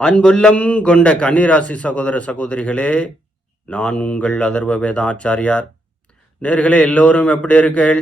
அன்புள்ளம் கொண்ட கன்னிராசி சகோதர சகோதரிகளே நான் உங்கள் அதர்வ வேதாச்சாரியார். நேர்களே எல்லோரும் எப்படி இருக்கீள்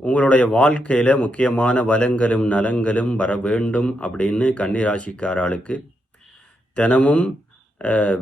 உங்களுடைய வாழ்க்கையில் முக்கியமான வளங்களும் நலங்களும் வர வேண்டும் அப்படின்னு கன்னிராசிக்காராளுக்கு தினமும்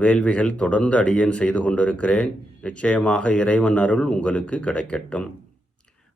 வேள்விகள் தொடர்ந்து அடியேன் செய்து கொண்டிருக்கிறேன். நிச்சயமாக இறைவன் அருள் உங்களுக்கு கிடைக்கட்டும்.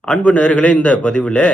அன்பு நேர்களே இந்த பதிவில்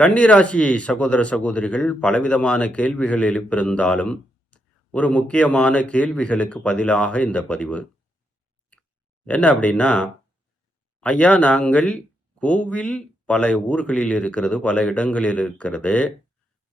கன்னிராசி சகோதர சகோதரிகள் பலவிதமான கேள்விகள் எழுப்பியிருந்தாலும் ஒரு முக்கியமான கேள்விகளுக்கு பதிலாக இந்த பதிவு. என்ன அப்படின்னா ஐயா நாங்கள் கோவில் பல ஊர்களில் இருக்கிறது பல இடங்களில் இருக்கிறது.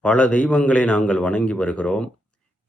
பல தெய்வங்களை நாங்கள் வணங்கி வருகிறோம்.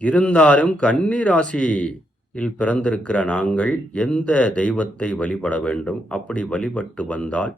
இருந்தாலும் கன்னிராசியில் பிறந்திருக்கிற நாங்கள் எந்த தெய்வத்தை வழிபட வேண்டும்? அப்படி வழிபட்டு வந்தால்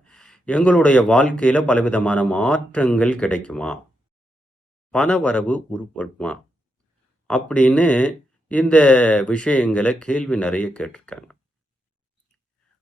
எங்களுடைய வாழ்க்கையில் பலவிதமான மாற்றங்கள் கிடைக்குமா? பணவரவு உருப்படுமா? அப்படின்னு இந்த விஷயங்களை கேள்வி நிறைய கேட்டிருக்காங்க.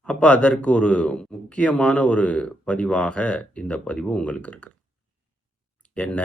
அப்போ அதற்கு ஒரு முக்கியமான ஒரு பதிவாக இந்த பதிவு உங்களுக்கு இருக்கு என்ன?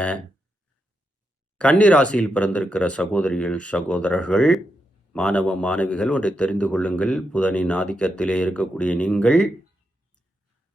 கன்னி ராசியில் பிறந்திருக்கிற சகோதரிகள் சகோதரர்கள் மாணவ மாணவிகள் ஒன்றை தெரிந்து கொள்ளுங்கள். புதனின் ஆதிக்கத்திலே இருக்கக்கூடிய நீங்கள்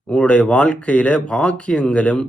உங்களுடைய வாழ்க்கையில் பாக்கியங்களும்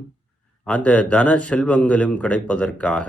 அந்த தன செல்வங்களும் கிடைப்பதற்காக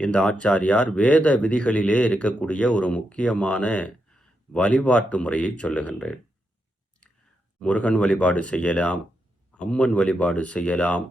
இந்த ஆச்சாரியார் வேத விதிகளிலே இருக்கக்கூடிய ஒரு முக்கியமான வழிபாட்டு முறையை சொல்லுகின்றேன் முருகன் வழிபாடு செய்யலாம் அம்மன் வழிபாடு செய்யலாம்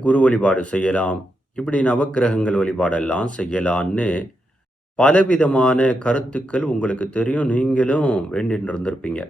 குரு வழிபாடு செய்யலாம் இப்படி நவக்கிரகங்கள் வழிபாடெல்லாம் செய்யலான்னு பலவிதமான கருத்துக்கள் உங்களுக்கு தெரியும் நீங்களும் வேண்டிட்டு இருந்திருப்பீங்க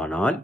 ஆனால்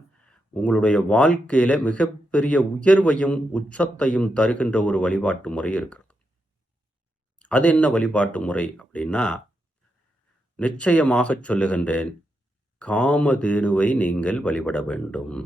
உங்களுடைய வாழ்க்கையில் மிகப்பெரிய உயர்வையும் உச்சத்தையும் தருகின்ற ஒரு வழிபாட்டு முறை இருக்கிறது. அது என்ன வழிபாட்டு முறை அப்படின்னா நிச்சயமாக சொல்லுகின்றேன் காமதேனுவை நீங்கள் வழிபட வேண்டும்.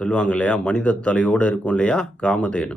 சொல்லுவாங்க இல்லையா? மனித தலையோடு இருக்கும் இல்லையா? காமதேனு.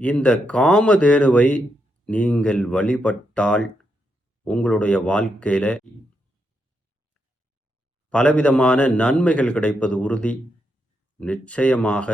இந்த காமதேனுவை நீங்கள் வழிபட்டால் உங்களுடைய வாழ்க்கையில பலவிதமான நன்மைகள் கிடைப்பது உறுதி. நிச்சயமாக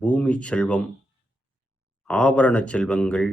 பூமி செல்வம் ஆபரண செல்வங்கள்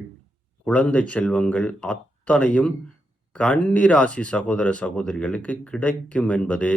குழந்தை செல்வங்கள் அத்தனையும் கன்னிராசி சகோதர சகோதரிகளுக்கு கிடைக்கும் என்பது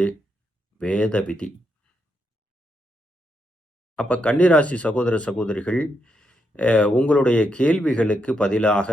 வேத விதி. அப்ப கன்னிராசி சகோதர சகோதரிகள் உங்களுடைய கேள்விகளுக்கு பதிலாக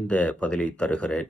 இந்த பதிலை தருகிறேன்.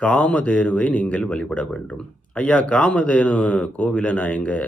காமதேருவை நீங்கள் வழிபட வேண்டும். ஐயா காமதேனு கோவிலை நான் எங்கே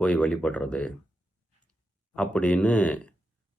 போய் வழிபடுறது அப்படின்னு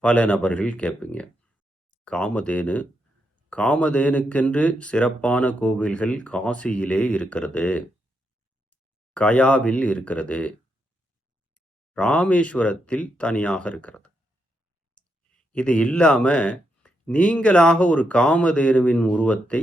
பல நபர்கள் கேட்பீங்க. காமதேனு காமதேனுக்கென்று சிறப்பான கோவில்கள் காசியிலே இருக்கிறது கயாவில் இருக்கிறது ராமேஸ்வரத்தில் தனியாக இருக்கிறது. இது இல்லாமல் நீங்களாக ஒரு காமதேனுவின் உருவத்தை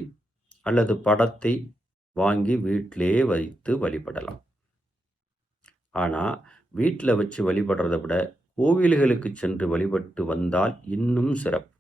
அல்லது படத்தை வாங்கி வீட்டிலே வைத்து வழிபடலாம். ஆனால் வீட்டில் வச்சு வழிபடுறதை விட கோவில்களுக்கு சென்று வழிபட்டு வந்தால் இன்னும் சிறப்பு.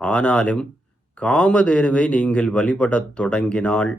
ஆனாலும் காமதேனுவை நீங்கள் வழிபடத் தொடங்கினால்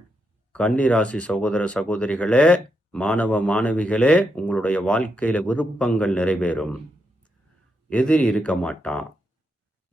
கன்னிராசி சகோதர சகோதரிகளே மாணவ மாணவிகளே உங்களுடைய வாழ்க்கையில் விருப்பங்கள் நிறைவேறும். எதிரி இருக்க மாட்டான்.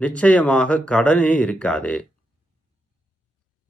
நிச்சயமாக கடனே இருக்காது.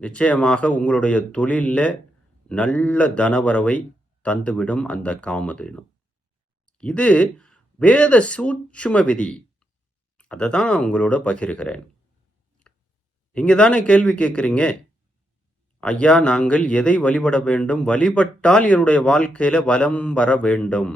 நிச்சயமாக உங்களுடைய தொழிலில் நல்ல தனவரவை தந்துவிடும் அந்த காமதேனு. இது வேத சூட்சும விதி. அதை தான் உங்களோட பகிர்கிறேன். நீங்கள் தானே கேள்வி கேட்குறீங்க? ஐயா நாங்கள் எதை வழிபட வேண்டும்? வழிபட்டால் என்னுடைய வாழ்க்கையில் வலம் வர வேண்டும்.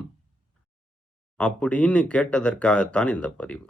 அப்படின்னு கேட்டதற்காகத்தான் இந்த பதிவு.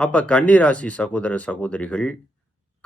அப்போ கன்னிராசி சகோதர சகோதரிகள்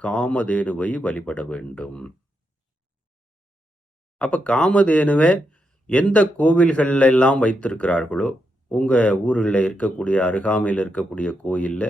காமதேனுவை வழிபட வேண்டும். அப்ப காமதேனுவை எந்த கோவில்கள் எல்லாம் வைத்திருக்கிறார்களோ உங்க ஊரில் இருக்கக்கூடிய அருகாமையில் இருக்கக்கூடிய கோயில்ல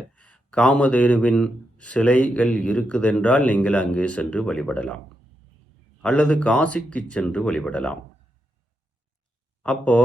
காமதேனுவின் சிலைகள் இருக்குதென்றால் நீங்கள் அங்கே சென்று வழிபடலாம். அல்லது காசிக்கு சென்று வழிபடலாம். அப்போ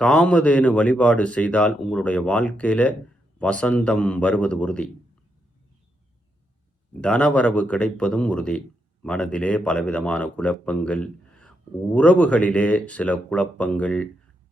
காமதேனு வழிபாடு செய்தால் உங்களுடைய வாழ்க்கையில வசந்தம் வருவது உறுதி. தனவரவு கிடைப்பதும் உறுதி. மனதிலே பலவிதமான குழப்பங்கள் உறவுகளிலே சில குழப்பங்கள்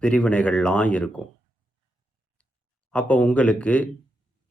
பிரிவினைகள்லாம் இருக்கும். அப்போ உங்களுக்கு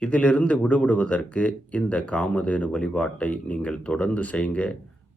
இதிலிருந்து விடுபடுவதற்கு இந்த காமதேனு வழிபாட்டை நீங்கள் தொடர்ந்து செய்யுங்க.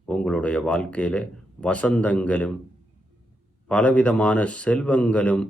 உங்களுடைய வாழ்க்கையில் வசந்தங்களும் பலவிதமான செல்வங்களும்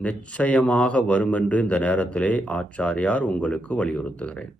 நிச்சயமாக வருமென்று இந்த நேரத்திலே ஆச்சாரியார் உங்களுக்கு வலியுறுத்துகிறேன்.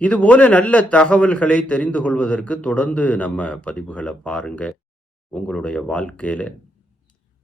இதுபோல நல்ல தகவல்களை தெரிந்து கொள்வதற்கு தொடர்ந்து நம்ம பதிவுகளை பாருங்க. உங்களுடைய வாழ்க்கையில்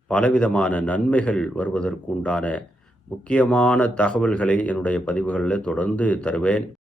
பலவிதமான நன்மைகள் வருவதற்கு உண்டான முக்கியமான தகவல்களை என்னுடைய பதிவுகளில் தொடர்ந்து தருவேன்.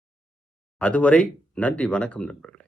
அதுவரை நன்றி வணக்கம் நண்பர்களே.